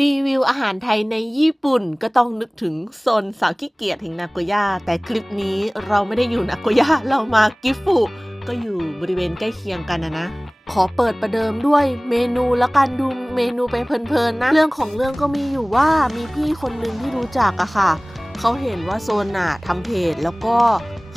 รีวิวอาหารไทยในญี่ปุ่นก็ต้องนึกถึงโซนสาวขี้เกียจแห่งนาโกย่า แต่คลิปนี้เราไม่ได้อยู่นาโกย่า เรามากิฟุ ก็อยู่บริเวณใกล้เคียงกันนะนะ ขอเปิดประเดิมด้วยเมนูแล้วกันดูเมนูไปเพลินๆนะ เรื่องของเรื่องก็มีอยู่ว่ามีพี่คนหนึ่งที่รู้จักอะค่ะ เขาเห็นว่าโซนน่ะทำเพจแล้วก็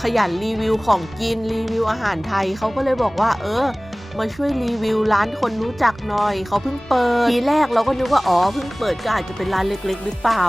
ขยันรีวิวของกินรีวิวอาหารไทยเขาก็เลยบอกว่า เออ มาช่วยรีวิวร้านคนรู้จักหน่อย เขาเพิ่งเปิดทีแรกเราก็นึกว่าอ๋อเพิ่งเปิดก็อาจจะเป็นร้านเล็ก ๆ หรือเปล่า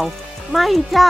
ไม่จ้า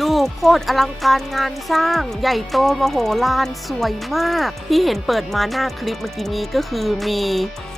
ดูโคตรอลังการงานสร้าง ใหญ่โตมโหฬารสวยมาก ที่เห็นเปิดมาหน้าคลิปเมื่อกี้นี้ก็คือมี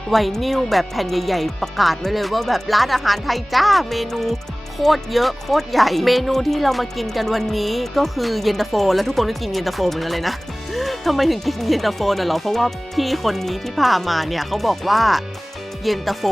ไวนิลแบบแผ่นใหญ่ ๆ ประกาศไว้เลยว่าแบบร้านอาหารไทยจ้าเมนู คตรเยอะโคตรใหญ่ เมนูที่เรามากินกันวันนี้ก็คือเย็นตาโฟ แล้วทุกคนก็กินเย็นตาโฟเหมือนกันเลยนะทำไมถึงกินเย็นตาโฟน่ะเหรอเพราะว่าพี่คนนี้ที่พามาเนี่ยเขาบอกว่าเย็นตาโฟ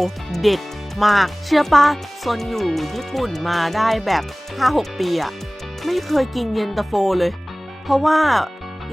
เด็ดมาก เชื่อปะซนอยู่ญี่ปุ่นมาได้แบบ 5-6 ปีอะไม่เคยกินเย็นตาโฟเลย เพราะว่า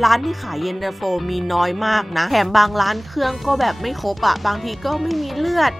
ร้านที่ขายเย็นตาโฟมีน้อยมากนะ แถมบางร้านเครื่องก็แบบไม่ครบอะบางทีก็ไม่มีเลือด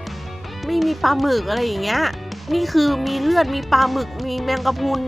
ไม่มีปลาหมึกอะไรอย่างเงี้ย นี่คือมีเลือดมีปลาหมึก มีแมงกะพรุน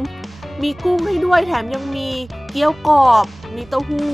มีกุ้งให้ด้วยแถมยังมีเกี๊ยวกรอบ มีเต้าหู้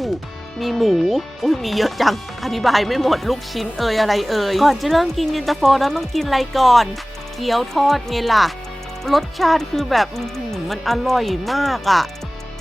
มีหมู อุ้ยมีเยอะจัง อธิบายไม่หมดลูกชิ้นเอ่ยอะไรเอ่ย ก่อนจะเริ่มกินเย็นตาโฟเราต้องกินอะไรก่อน เกี๊ยวทอดไงล่ะ รสชาติคือแบบมันอร่อยมากอะ่ะ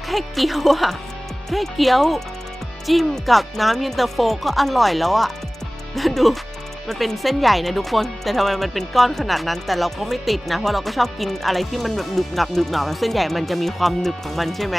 แค่เกี๊ยวอะ่ะ แค่เกี๊ยวจิ้มกับน้ำเย็นตาโฟก็อร่อยแล้วอะ่ะดู มันเป็นเส้นใหญ่นะทุกคน แต่ทำไมมันเป็นก้อนขนาดนั้น แต่เราก็ไม่ติดนะ เพราะเราก็ชอบกินอะไรที่มันแบบหนึบหนับหนึบหนับเส้นใหญ่มันจะมีความหนึบของมันใช่ไหม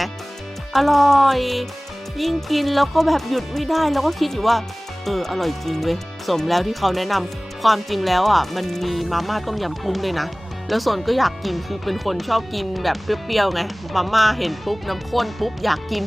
อร่อย ยิ่งกินแล้วก็แบบหยุดไม่ได้ แล้วก็คิดอยู่ว่า เอออร่อยจริงเว้ย สมแล้วที่เขาแนะนำความจริงแล้วอะ มันมีมาม่าต้มยำกุ้งด้วยนะ แล้วส่วนก็อยากกิน คือเป็นคนชอบกินแบบเปรี้ยวๆไง มาม่าเห็นปุ๊บน้ำข้นปุ๊บอยากกิน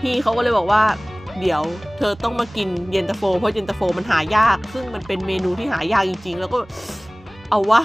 พี่เขาก็เลยบอกว่า เดี๋ยว เธอต้องมากินเย็นตาโฟ เพราะเย็นตาโฟมันหายาก ซึ่งมันเป็นเมนูที่หายากจริง ๆ แล้วก็เอาวะ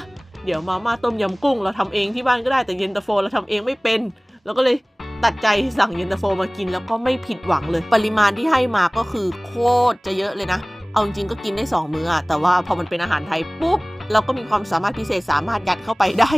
เดี๋ยวมาม่าต้มยำกุ้ง เราทำเองที่บ้านก็ได้แต่เย็นตาโฟเราทำเองไม่เป็น แล้วก็เลยตัดใจสั่งเย็นตาโฟมากินแล้วก็ไม่ผิดหวังเลย ปริมาณที่ให้มาก็คือโคตรจะเยอะเลยนะ เอาจริงก็กินได้สองมื้ออะแต่ว่าพอมันเป็นอาหารไทยปุ๊บเราก็มีความสามารถพิเศษสามารถยัดเข้าไปได้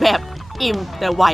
แบบอิ่มแต่ไหว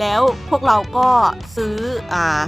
แล้วพวกเราก็ซื้ออ่า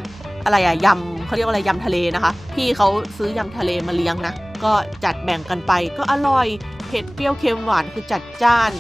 อะไรอะยำเขาเรียกว่าอะไรยำทะเลนะคะ พี่เขาซื้อยำทะเลมาเลี้ยงนะ ก็จัดแบ่งกันไปก็อร่อยเผ็ดเปรี้ยวเค็มหวานคือจัดจ้าน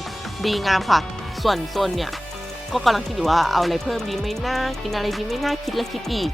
ดีงามค่ะ ส่วนโซนเนี่ยก็กำลังคิดอยู่ว่าเอาอะไรเพิ่มดีไหม่น่ากินอะไรดีไม่น่าคิดแล้วคิดอีก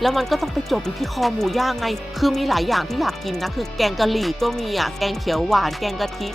แล้วมันก็ต้องไปจบอยู่ที่คอหมูย่างไง คือมีหลายอย่างที่อยากกินนะคือแกงกะหรี่ก็มีอะแกงเขียวหวานแกงกะทิ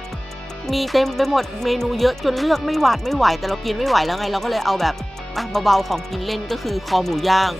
มีเต็มไปหมดเมนูเยอะจนเลือกไม่หวาดไม่ไหว แต่เรากินไม่ไหวแล้วไง เราก็เลยเอาแบบเบาๆของกินเล่นก็คือคอหมูย่าง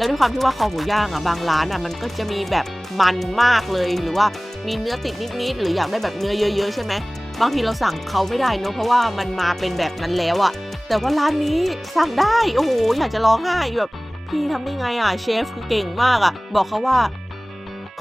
แล้วด้วยความที่ว่าคอหมูย่างอะบางร้านอะมันก็จะมีแบบมันมากเลยหรือว่ามีเนื้อติดนิดๆหรืออยากได้แบบเนื้อเยอะๆใช่ไหมบางทีเราสั่งเขาไม่ได้เนอะเพราะว่ามันมาเป็นแบบนั้นแล้วอะ แต่ว่าร้านนี้สั่งได้โอ้โหอยากจะร้องไห้แบบพี่ทำได้ไงอะเชฟคือเก่งมากอะ บอกเขาว่า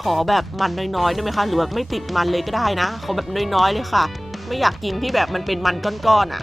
ขอแบบมันน้อยๆได้ไหมคะ หรือแบบไม่ติดมันเลยก็ได้นะขอแบบน้อยๆเลยค่ะ ไม่อยากกินที่แบบมันเป็นมันก้อนๆอะ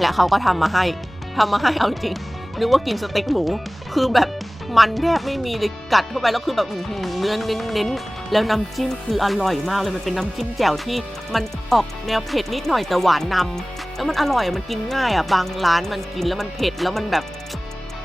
และเขาก็ทำมาให้ทำมาให้เอาจริงนึกว่ากินสเต็กหมู คือแบบ มันแทบไม่มีเลยกัดเข้าไปแล้วคือแบบอื้อหือเนื้อเน้นๆแล้วน้ำจิ้มคืออร่อยมากเลยมันเป็นน้ำจิ้มแจ่วที่มันออกแนวเผ็ดนิดหน่อยแต่หวานนำแล้วมันอร่อยมันกินง่ายอะบางร้านมันกินแล้วมันเผ็ดแล้วมันแบบ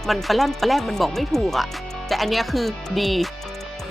มันปลาแรมปลาแรมมันบอกไม่ถูกอะ แต่อันนี้คือดี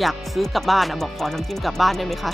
อยากซื้อกลับบ้านอะบอกขอน้ำจิ้มกลับบ้านได้ไหมคะ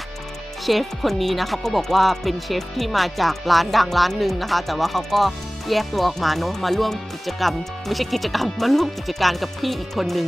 เชฟคนนี้นะเขาก็บอกว่าเป็นเชฟที่มาจากร้านดังร้านหนึ่งนะคะ แต่ว่าเขาก็ แยกตัวออกมาเนาะมาร่วมกิจกรรม ไม่ใช่กิจกรรม มาร่วมกิจการกับพี่อีกคนนึง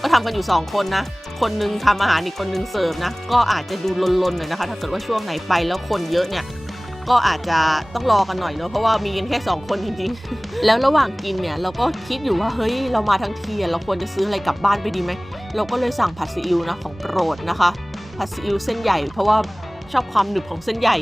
ก็ทำกันอยู่ 2 คนนะ คนนึงทำอาหารอีกคนนึงเสิร์ฟนะ ก็อาจจะดูลนๆหน่อยนะคะ ถ้าเกิดว่าช่วงไหนไปแล้วคนเยอะเนี่ยก็อาจจะต้องรอกันหน่อยเนอะเพราะว่ามีกันแค่ 2 คนจริงๆ แล้วระหว่างกินเนี่ยเราก็คิดอยู่ว่าเฮ้ยเรามาทั้งทีเราควรจะซื้ออะไรกลับบ้านไปดีไหมเราก็เลยสั่งผัดซีอิ๊วนะของโปรดนะคะผัดซีอิ๊วเส้นใหญ่ เพราะว่าชอบความหนึบของเส้นใหญ่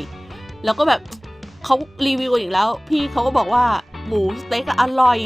แล้วก็แบบ เขารีวิวกันอีกแล้ว พี่เขาก็บอกว่าหมูสเต็กอร่อย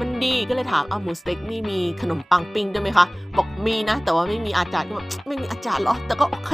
มันดีก็เลยถามอะหมูสเต็กนี่มีขนมปังปิ้งด้วยไหมคะ บอกมีนะ แต่ว่าไม่มีอาจารย์ก็แบบไม่มีอาจารย์เหรอ แต่ก็โอเค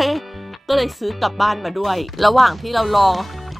ก็เลยซื้อกลับบ้านมาด้วย ระหว่างที่เรารอ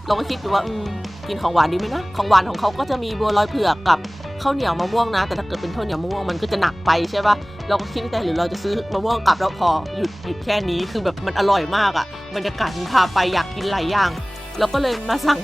เราก็คิดอยู่ว่าอืมกินของหวานดีไหมนะของหวานของเขาก็จะมีบัวลอยเผือกกับข้าวเหนียวมะม่วงนะ แต่ถ้าเกิดเป็นข้าวเหนียวมะม่วงมันก็จะหนักไปใช่ปะเราก็คิดในใจหรือเราจะซื้อมะม่วงกลับแล้วพอหยุดหยุดแค่นี้คือแบบมันอร่อยมากอะ่ะบรรยากาศมันพาไปอยากกินหลายอย่างเราก็เลยมาสั่ง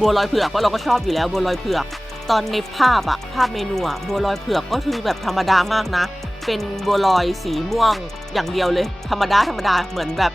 บัวลอยเผือกเพราะเราก็ชอบอยู่แล้วบัวลอยเผือก ตอนในภาพอะภาพเมนูอะบัวลอยเผือกก็คือแบบธรรมดามากนะ เป็นบัวลอยสีม่วงอย่างเดียวเลย ธรรมดาธรรมดาเหมือนแบบ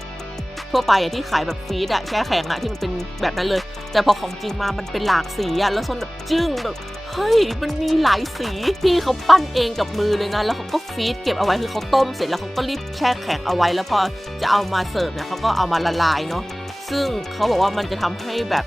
ทั่วไปอะที่ขายแบบฟีดอะแช่แข็งอะที่มันเป็นแบบนั้นเลย แต่พอของจริงมามันเป็นหลากสีอะแล้วซนแบบจึ้งแบบเฮ้ยมันมีหลายสีพี่เขาปั้นเองกับมือเลยนะ แล้วเขาก็ฟีดเก็บเอาไว้คือเขาต้มเสร็จแล้วเขาก็รีบแช่แข็งเอาไว้แล้วพอจะเอามาเสิร์ฟเนี่ยเขาก็เอามาละลายเนาะซึ่งเขาบอกว่ามันจะทำให้แบบ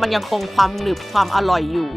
มันยังคงความหนึบความอร่อยอยู่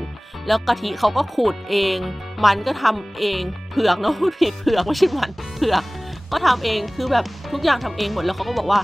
แล้วกะทิเขาก็ขูดเอง มันก็ทำเองเผือกเนะพูดผิดเผือกไม่ใช่มันเผือก ก็ทำเองคือแบบทุกอย่างทำเองหมดแล้วเขาก็บอกว่า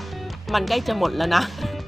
มันใกล้จะหมดแล้วนะ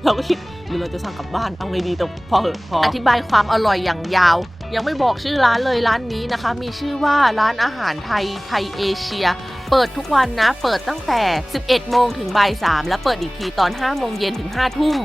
เราก็คิดหรือเราจะสั่งกลับบ้านเอาไงดีแต่พอเหอะพออธิบายความอร่อยอย่างยาว ยังไม่บอกชื่อร้านเลยร้านนี้นะคะ มีชื่อว่าร้านอาหารไทยไทยเอเชียเปิดทุกวันนะ เปิดตั้งแต่ 11 โมงถึงบ่าย 3 แล้วเปิดอีกทีตอน 5 โมงเย็นถึง 5 ทุ่ม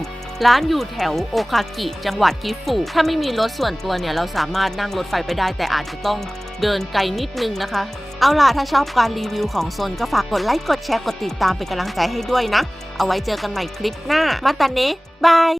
ร้านอยู่แถวโอคากิ จังหวัดกิฟุถ้าไม่มีรถส่วนตัวเนี่ย เราสามารถนั่งรถไฟไปได้ แต่อาจจะต้องเดินไกลนิดนึงนะคะ เอาล่ะ ถ้าชอบการรีวิวของโซนก็ฝากกดไลค์กดแชร์กดติดตามเป็นกำลังใจให้ด้วยนะ เอาไว้เจอกันใหม่คลิปหน้า มาตาเนะบาย